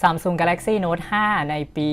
Samsung Galaxy Note 5 ในปี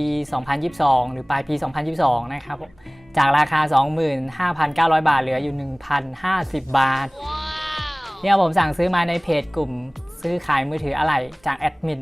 2022 หรือปลายปี 2022 นะครับผมจากราคา 25,900 บาท เหลืออยู่ 1,050 บาท เนี่ยผมสั่งซื้อมาในเพจกลุ่มซื้อขายมือถืออะไหล่จากแอดมิน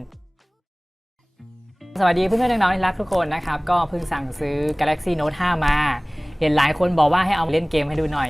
สวัสดีเพื่อนๆน้องๆที่รักทุกคนนะครับ ก็เพิ่งสั่งซื้อ Galaxy Note 5 มา เห็นหลายคนบอกว่าให้เอาเล่นเกมให้ดูหน่อย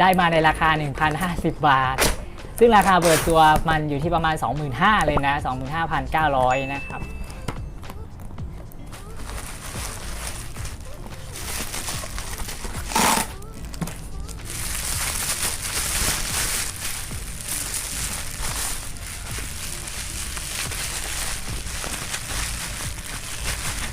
ได้มาในราคา 1,050 บาท ซึ่งราคาเปิดตัวมันอยู่ที่ประมาณ 25,000 เลยนะ 25,900 นะครับ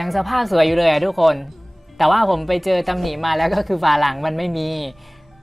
ยังสภาพสวยอยู่เลยอะทุกคน แต่ว่าผมไปเจอตำหนิมาแล้วก็คือฝาหลังมันไม่มี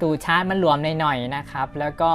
ตูชาร์จมันหลวมในหน่อยๆนะครับ แล้วก็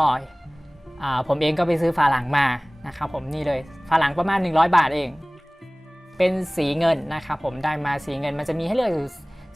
ผมเองก็ไปซื้อฝาหลังมานะครับผมนี่เลยฝาหลังประมาณ 100 บาทเอง เป็นสีเงินนะครับผมได้มาสีเงินมันจะมีให้เลือกอยู่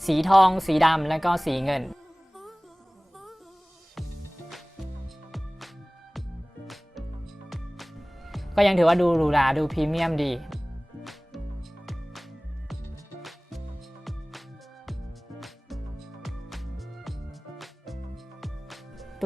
สีทอง สีดำแล้วก็สีเงินก็ยังถือว่าดูหรูหราดูพรีเมียมดี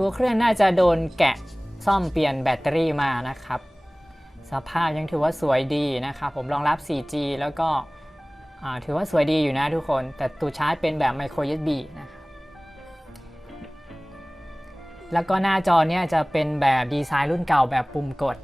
ตัวเครื่องน่าจะโดนแกะซ่อมเปลี่ยนแบตเตอรี่มานะครับ สภาพยังถือว่าสวยดีนะครับ ผมรองรับ 4G แล้วก็ถือว่าสวยดีอยู่นะทุกคน แต่ตัวชาร์จเป็นแบบ micro USB นะครับแล้วก็หน้าจอเนี่ยจะเป็นแบบดีไซน์รุ่นเก่าแบบปุ่มกด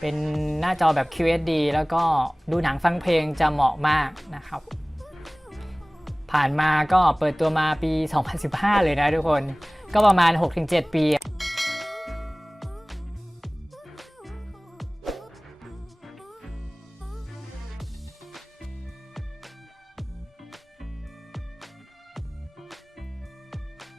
เป็นหน้าจอแบบ QHD แล้วก็ดูหนังฟังเพลงจะเหมาะมากนะครับ ผ่านมาก็เปิดตัวมาปี 2015 เลยนะทุกคน ก็ประมาณ 6-7 ปี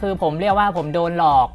คือผมเรียกว่าผมโดนหลอก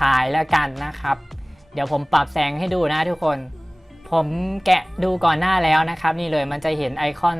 ขายแล้วกันนะครับ เดี๋ยวผมปรับแสงให้ดูนะทุกคน ผมแกะดูก่อนหน้าแล้วนะครับ นี่เลยมันจะเห็นไอคอน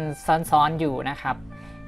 ซ้อนๆอยู่นะครับ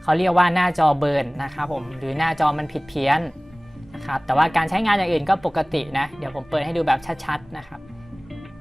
เขาเรียกว่าหน้าจอเบิร์นนะครับผมหรือหน้าจอมันผิดเพี้ยนนะครับแต่ว่าการใช้งานอย่างอื่นก็ปกตินะ เดี๋ยวผมเปิดให้ดูแบบชัดๆนะครับ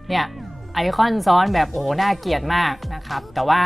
เนี่ยไอคอนซ้อนแบบโอ้หน่าเกลียดมากนะครับ แต่ว่า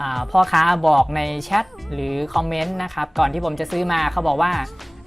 อ่าพ่อค้าบอกในแชทหรือคอมเมนต์นะครับก่อนที่ผมจะซื้อมาเขาบอกว่า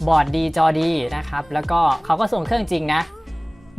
บอร์ดดีจอดีนะครับแล้วก็เขาก็ส่งเครื่องจริงนะ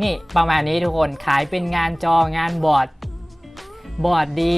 นี่ประมาณนี้ทุกคนขายเป็นงานจองานบอร์ด บอร์ดดี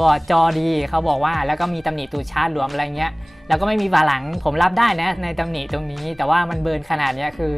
บอร์ดจอดีเขาบอกว่าแล้วก็มีตำหนิตูชาร์จหลวมอะไรเงี้ย แล้วก็ไม่มีฝาหลังผมรับได้นะ ในตำหนิตรงนี้ แต่ว่ามันเบิร์นขนาดเนี้ยคือ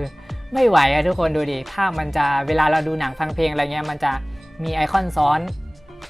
ไม่ไหวอะทุกคนดูดิภาพมันจะเวลาเราดูหนังฟังเพลงอะไรเงี้ยมันจะมีไอคอนซ้อน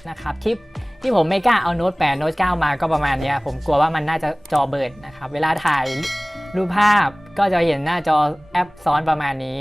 นะครับที่ที่ผมไม่กล้าเอาโน้ต8โน้ต9มาก็ประมาณนี้ผมกลัวว่ามันน่าจะจอเบิร์นนะครับเวลาถ่ายรูปภาพก็จะเห็นหน้าจอแอปซ้อนประมาณนี้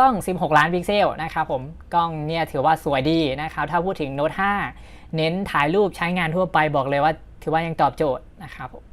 กล้อง 16 ล้านพิกเซลนะครับผมกล้องเนี่ยถือว่าสวยดีนะครับถ้าพูดถึง Note 5เน้นถ่ายรูปใช้งานทั่วไปบอกเลยว่า ถือว่ายังตอบโจทย์นะครับผม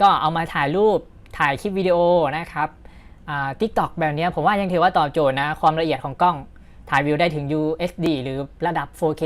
ก็เอามาถ่ายรูปถ่ายคลิปวิดีโอนะครับทิกตอกแบบนี้ผมว่ายังถือว่าตอบโจทย์นะ ความละเอียดของกล้องถ่ายวิวได้ถึง UHD หรือระดับ 4K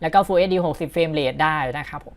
แล้วก็ Full HD 60 เฟรมเรทได้นะครับผม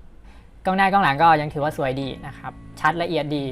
กล้องหน้ากล้องหลังก็ยังถือว่าสวยดีนะครับ ชัดละเอียดดี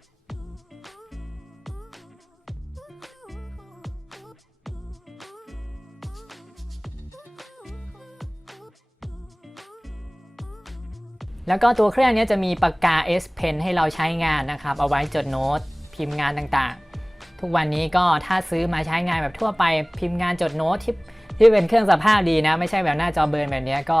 แล้วก็ตัวเครื่องนี้จะมีปากกา S Pen ให้เราใช้งานนะครับ เอาไว้จดโน้ต พิมพ์งานต่างๆ ทุกวันนี้ก็ถ้าซื้อมาใช้งานแบบทั่วไปพิมพ์งานจดโน้ตที่ที่เป็นเครื่องสภาพดีนะ ไม่ใช่แบบหน้าจอเบิร์นแบบนี้ก็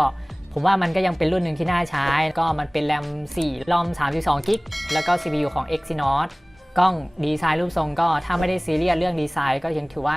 ผมว่ามันก็ยังเป็นรุ่นหนึ่งที่น่าใช้ ก็มันเป็นแรม 4 รอม 32 กิก แล้วก็ CPU ของ Exynos กล้องดีไซน์รูปทรงก็ถ้าไม่ได้ซีเรียสเรื่องดีไซน์ก็ยังถือว่า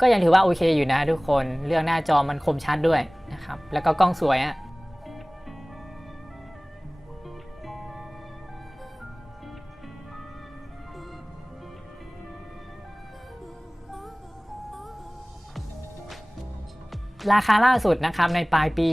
ก็ยังถือว่าโอเคอยู่นะทุกคน เรื่องหน้าจอมันคมชัดด้วยนะครับ แล้วก็กล้องสวยอะ ราคาล่าสุดนะครับในปลายปี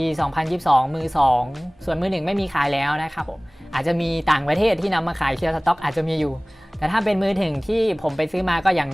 2022 มือ 2 ส่วนมือ 1 ไม่มีขายแล้วนะครับผมอาจจะมีต่างประเทศที่นำมาขายเคลียร์สต็อกอาจจะมีอยู่ แต่ถ้าเป็นมือถึงที่ผมไปซื้อมาก็อย่าง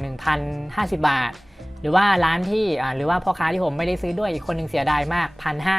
1,050 บาท หรือว่าร้านที่หรือว่าพ่อค้าที่ผมไม่ได้ซื้อด้วยอีกคนหนึ่งเสียดายมากพันห้า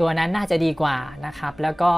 ตัวนั้นน่าจะดีกว่านะครับแล้วก็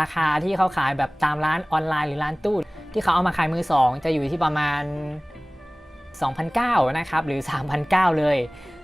ราคาที่เขาขายแบบตามร้านออนไลน์หรือร้านตู้ที่เขาเอามาขายมือสองจะอยู่ที่ประมาณ 2,009นะครับหรือ 3,009เลย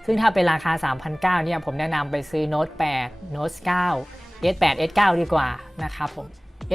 ซึ่งถ้าเป็นราคา3,009เนี่ยผมแนะนำไปซื้อ Note 8 Note 9 S8 S9 ดีกว่านะครับผม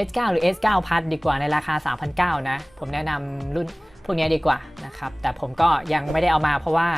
S9 หรือ S9 พัดดีกว่าในราคา3,009นะ ผมแนะนำรุ่นพวกนี้ดีกว่านะครับ แต่ผมก็ยังไม่ได้เอามาเพราะว่า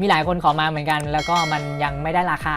มีหลายคนขอมาเหมือนกัน แล้วก็มันยังไม่ได้ราคา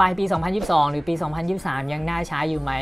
ปลายปี 2022 หรือปี 2023 ยังน่าใช้อยู่ไหม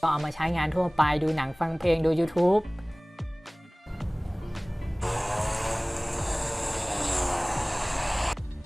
ก็เอามาใช้งานทั่วไปดูหนังฟังเพลงดู YouTube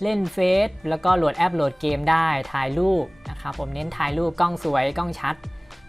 เล่นเฟซแล้วก็โหลดแอปโหลดเกมได้ถ่ายรูปนะครับผมเน้นถ่ายรูปกล้องสวยกล้องชัด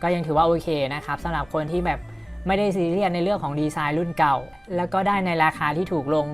ก็ยังถือว่าโอเคนะครับสำหรับคนที่แบบไม่ได้ซีเรียสในเรื่องของดีไซน์รุ่นเก่า แล้วก็ได้ในราคาที่ถูกลง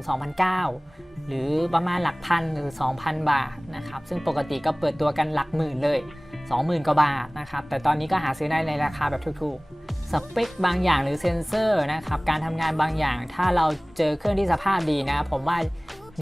2,009 หรือประมาณหลักพันหรือ 2,000 บาทนะครับซึ่งปกติก็เปิดตัวกันหลักหมื่นเลย 20,000 กว่าบาทนะครับแต่ตอนนี้ก็หาซื้อได้ในราคาแบบถูกๆ สเปคบางอย่างหรือเซนเซอร์นะครับการทำงานบางอย่าง ถ้าเราเจอเครื่องที่สภาพดีนะ ผมว่า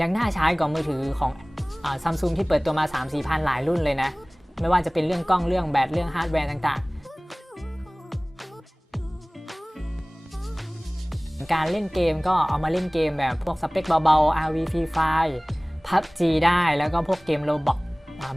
ยังน่าใช้กว่ามือถือของซัมซุงที่เปิดตัวมา 3 4พันหลายรุ่นเลยนะ ไม่ว่าจะเป็นเรื่องกล้องเรื่องแบตเรื่องฮาร์ดแวร์ต่างๆ การเล่นเกมก็เอามาเล่นเกมแบบพวกสเปคเบาๆ RV Free Fire PUBG ได้แล้วก็พวกเกมโลบอก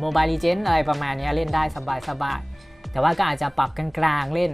โมบายลีเจนอะไรประมาณนี้เล่นได้สบายๆ แต่ว่าก็อาจจะปรับกลางๆเล่น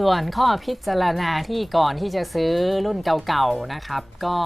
ส่วนข้อพิจารณาที่ก่อนที่จะซื้อรุ่นเก่าๆนะครับ ก็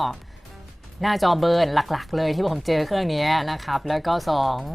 หน้าจอเบิร์นหลักๆ เลยที่ผมเจอเครื่องนี้นะครับ แล้วก็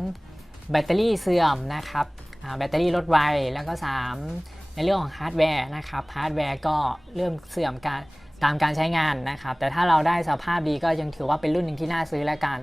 2 แบตเตอรี่เสื่อมนะครับแบตเตอรี่ลดไวแล้วก็ 3 ในเรื่องของฮาร์ดแวร์นะครับฮาร์ดแวร์ก็เริ่มเสื่อมการตามการใช้งานนะครับ แต่ถ้าเราได้สภาพดีก็ยังถือว่าเป็นรุ่นหนึ่งที่น่าซื้อแล้วกัน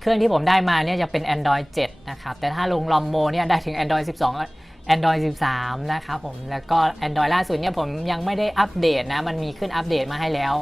เครื่องที่ผมได้มาเนี่ยจะเป็น Android 7 นะครับ แต่ถ้าลงลอมโมเนี่ยได้ถึง Android 12 Android 13 นะครับผม แล้วก็ Android ล่าสุดเนี่ยผมยังไม่ได้อัปเดตนะ มันมีขึ้นอัปเดตมาให้แล้ว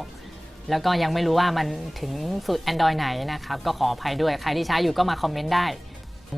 แล้วก็ยังไม่รู้ว่ามันถึงสุด Android ไหนนะครับ ก็ขออภัยด้วย ใครที่ใช้อยู่ก็มาคอมเมนต์ได้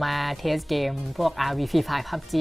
มาเทสเกมพวก RV Free Fire PUBG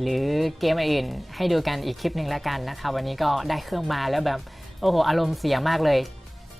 หรือเกมอื่นให้ดูกันอีกคลิปหนึ่งแล้วกันนะครับ วันนี้ก็ได้เครื่องมาแล้วแบบ โอ้โห อารมณ์เสียมากเลย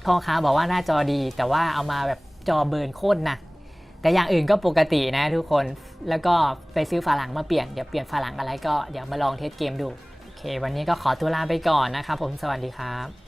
พ่อค้าบอกว่าหน้าจอดี แต่ว่าเอามาแบบจอเบิร์นโคตรหนัก แต่อย่างอื่นก็ปกตินะทุกคนแล้วก็ไปซื้อฝาหลังมาเปลี่ยนเดี๋ยวเปลี่ยนฝาหลังอะไรก็เดี๋ยวมาลองเทสเกมดูโอเค วันนี้ก็ขอตัวลาไปก่อนนะครับผมสวัสดีครับ